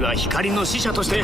は光の使者として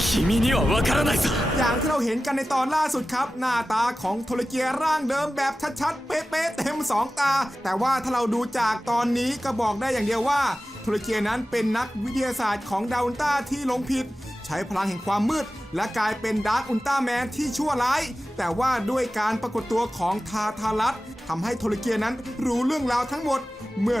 君には分からないさ อย่างที่เราเห็นกันในตอนล่าสุดครับ หน้าตาของโทรเกียร่างเดิมแบบชัดๆ เป๊ะๆเต็ม 2 ตา แต่ว่าถ้าเราดูจากตอนนี้ก็บอกได้อย่างเดียวว่า โทรเกียนั้นเป็นนักวิทยาศาสตร์ของดาวอุลตร้าที่หลงผิด ใช้พลังแห่งความมืด และกลายเป็นดาร์กอุลตร้าแมนที่ชั่วร้าย แต่ว่าด้วยการปรากฏตัวของทาทารัสทำให้โทรเกียนั้นรู้เรื่องราวทั้งหมด เมื่อ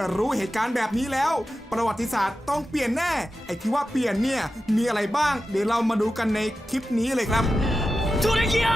รู้เหตุการณ์แบบนี้แล้ว ประวัติศาสตร์ต้องเปลี่ยนแน่ ไอ้ที่ว่าเปลี่ยนเนี่ย มีอะไรบ้าง เดี๋ยวเรามาดูกันในคลิปนี้เลยครับทุรกีย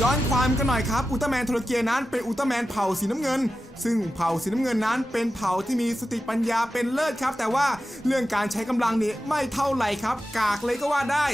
ย้อนความกันหน่อยครับ อุลตร้าแมนทุรกีนั้นเป็นอุลตร้าแมนเผ่าสีน้ำเงิน ซึ่งเผ่าสีน้ำเงินนั้น เป็นเผ่าที่มีสติปัญญาเป็นเลิศครับ แต่ว่าเรื่องการใช้กำลังนี่ไม่เท่าไหร่ครับ กากเลยก็ว่าได้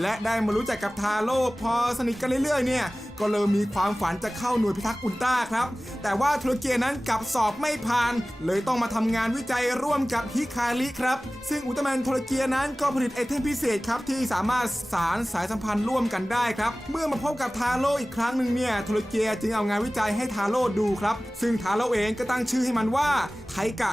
และได้มารู้จักกับทาโร่พอสนิทกันเรื่อยๆเนี่ย ก็เลยมีความฝันจะเข้าหน่วยพิทักษ์อุลตร้าครับ แต่ว่าโทรเกียนั้นกลับสอบไม่ผ่าน เลยต้องมาทำงานวิจัยร่วมกับฮิคาริครับ ซึ่งอุลตร้าแมนโทรเกียนั้นก็ผลิตไอเทมพิเศษครับที่สามารถสารสายสัมพันธ์ร่วมกันได้ครับ เมื่อมาพบกับทาโร่อีกครั้งหนึ่งเนี่ยโทรเกียจึงเอางานวิจัยให้ทาโร่ดูครับ ซึ่งทาโร่เองก็ตั้งชื่อให้มันว่าไทกะ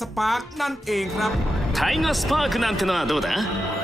สปาร์กนั่นเองครับ タイガースパークなんてのはどうだ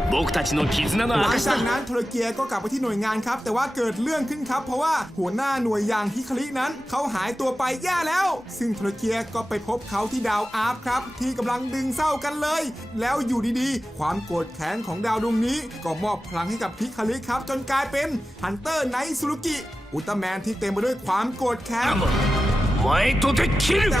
僕たちの絆の หลัง 証 จาก だ นั้นโทรเกียก็กลับไปที่หน่วยงานครับ แต่ว่าเกิดเรื่องขึ้นครับ เพราะว่าหัวหน้าหน่วยอย่างฮิคารินั้นเขาหายตัวไปแย่แล้ว ซึ่งโทรเกียก็ไปพบเขาที่ดาวอาร์ฟครับ ที่กำลังดึงเศร้ากันเลย แล้วอยู่ดีๆ ความโกรธแค้นของดาวดวงนี้ ก็มอบพลังให้กับฮิคาริครับ จนกลายเป็นฮันเตอร์ไนท์ซูรุกิอุลตร้าแมนที่เต็มไปด้วยความโกรธแค้น お前とて切る แต่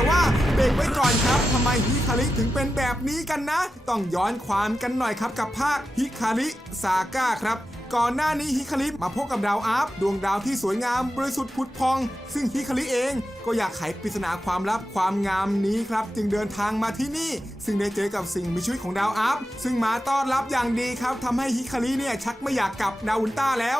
ว่าเบรกไว้ก่อนครับทำไมฮิคาริถึงเป็นแบบนี้กันนะ ต้องย้อนความกันหน่อยครับกับภาคฮิคาริซาก้าครับ ก่อนหน้านี้ฮิคาริมาพบกับดาวอาร์ฟดวงดาวที่สวยงามบริสุทธิ์ผุดพอง ซึ่งฮิคาริเองก็อยากไขปริศนาความลับความงามนี้ครับ จึงเดินทางมาที่นี่ ซึ่งได้เจอกับสิ่งมีชีวิตของดาวอาร์ฟซึ่งมาต้อนรับอย่างดีครับทำให้ฮิคาริเนี่ยชักไม่อยากกลับดาวอุลตร้าแล้ว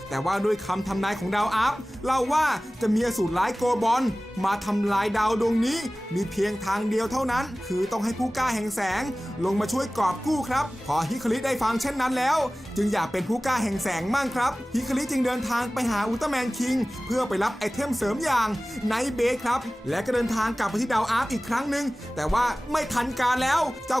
แต่ว่าด้วยคำทำนายของดาวอาร์ฟเล่าว่าจะมีอสูรร้ายโกบอลมาทำลายดาวดวงนี้ มีเพียงทางเดียวเท่านั้น คือต้องให้ผู้กล้าแห่งแสง ลงมาช่วยกอบกู้ครับ พอฮิคาริได้ฟังเช่นนั้นแล้ว จึงอยากเป็นผู้กล้าแห่งแสงมั่งครับ ฮิคาริจึงเดินทางไปหาอุลตร้าแมนคิง เพื่อไปรับไอเทมเสริมอย่างไนเบสครับ และก็เดินทางกลับไปที่ดาวอาร์ฟอีกครั้งหนึ่งแต่ว่าไม่ทันการแล้ว เจ้า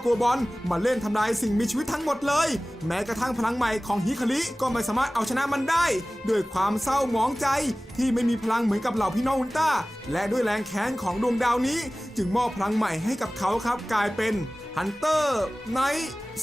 โกบอลมาเล่นทำลายสิ่งมีชีวิตทั้งหมดเลย แม้กระทั่งพลังใหม่ของฮิคาริก็ไม่สามารถเอาชนะมันได้ ด้วยความเศร้าหมองใจที่ไม่มีพลังเหมือนกับเหล่าพี่น้องอุลตร้าและด้วยแรงแค้นของดวงดาวนี้ จึงมอบพลังใหม่ให้กับเขาครับกลายเป็นฮันเตอร์ไน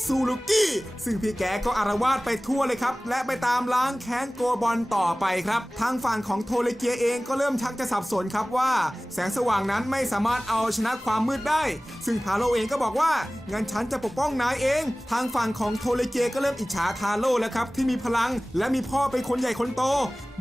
ซูรุกิซึ่งพี่แกก็อารวาสไปทั่วเลยครับ และไปตามล้างแค้นโกบอลต่อไปครับ ทางฝั่งของโทเลเกียเองก็เริ่มชักจะสับสนครับว่า แสงสว่างนั้นไม่สามารถเอาชนะความมืดได้ ซึ่งทาโรเองก็บอกว่างั้นฉันจะปกป้องนายเอง ทางฝั่งของโทเลเกียก็เริ่มอิจฉาทาโรแล้วครับที่มีพลัง และมีพ่อเป็นคนใหญ่คนโต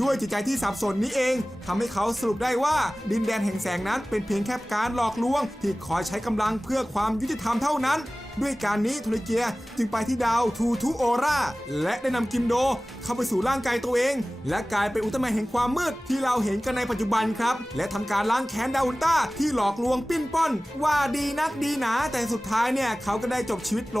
ด้วยจิตใจที่สับสนนี้เองทำให้เขาสรุปได้ว่าดินแดนแห่งแสงนั้นเป็นเพียงแค่การหลอกลวง ที่คอยใช้กำลังเพื่อความยุติธรรมเท่านั้น ด้วยการนี้โทรเกียจึงไปที่ดาวทูทูโอราและได้นำกิมโดเข้าไปสู่ร่างกายตัวเอง และกลายเป็นอุลตร้าแมนแห่งความมืดที่เราเห็นกันในปัจจุบันครับ และทำการล้างแค้นดาวอุลตร้าที่หลอกลวงปิ้นป้อน ว่าดีนักดีหนา แต่สุดท้ายเนี่ยเขาก็ได้จบชีวิตล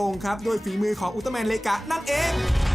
งครับด้วยฝีมือของอุลตร้าแมนเลกะนั่นเอง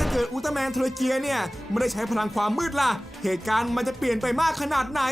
ถ้าเกิดอุลตร้าแมนโทรเกียเนี่ยไม่ได้ใช้พลังความมืดล่ะ เหตุการณ์มันจะเปลี่ยนไปมากขนาดไหน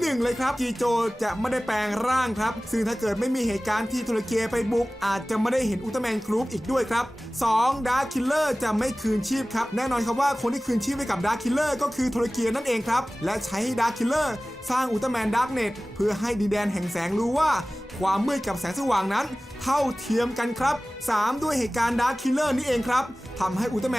หนึ่งเลยครับจีโจจะไม่ได้แปลงร่างครับ ซึ่งถ้าเกิดไม่มีเหตุการณ์ที่โทรเกียไปบุก อาจจะไม่ได้เห็นอุลตร้าแมนกรุ๊ปอีกด้วยครับ 2. ดาร์คิลเลอร์จะไม่คืนชีพครับแน่นอนครับว่าคนที่คืนชีพให้กับดาร์คิลเลอร์ก็คือโทรเกียนั่นเองครับและใช้ให้ดาร์คิลเลอร์สร้างอุลตร้าแมนดาร์กเน็ตเพื่อให้ดินแดนแห่งแสงรู้ว่าความมืดกับแสงสว่างนั้น เท่าเทียมกันครับ 3. ด้วยเหตุการณ์ดาร์คคิลเลอร์นี่เองครับทำให้อุลตร้าแม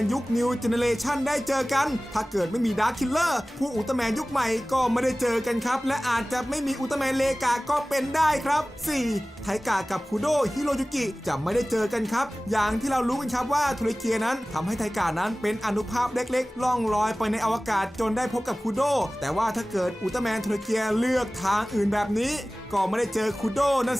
นยุคนิวเจเนเรชันได้เจอกัน ถ้าเกิดไม่มีดาร์คคิลเลอร์ผู้อุลตร้าแมนยุคใหม่ก็ไม่ได้เจอกันครับ และอาจจะไม่มีอุลตร้าแมนเลกาก็เป็นได้ครับ 4. ไทกากับคุโดฮิโรยุกิจะไม่ได้เจอกันครับ อย่างที่เรารู้กันครับว่าโทริเกียนั้นทำให้ไทกานั้นเป็นอนุภาพเล็กๆ ล่องลอยไปในอวกาศจนได้พบกับคุโด แต่ว่าถ้าเกิดอุลตร้าแมนโทริเกียเลือกทางอื่นแบบนี้ ก็ไม่ได้เจอคุโดนั่น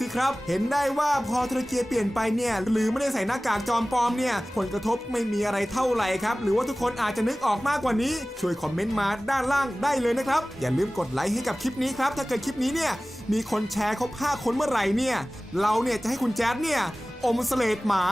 สิครับ เห็นได้ว่าพอโทริเกียเปลี่ยนไปเนี่ยหรือไม่ได้ใส่หน้ากากจอมปลอมเนี่ยผลกระทบไม่มีอะไรเท่าไหร่ครับ หรือว่าทุกคนอาจจะนึกออกมากกว่านี้ ช่วยคอมเมนต์มาด้านล่างได้เลยนะครับ อย่าลืมกดไลค์ให้กับคลิปนี้ครับ ถ้าเกิดคลิปนี้เนี่ยมีคนแชร์ครบ5คนเมื่อไหร่เนี่ย เราเนี่ยจะให้คุณแจ๊ดเนี่ยอมสเลดหมา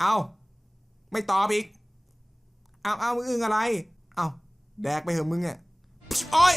เอาไม่ตอบอีก เอาเอามึงอึ้งอะไร เอาแดกไปเหอะมึงอะโอ้ย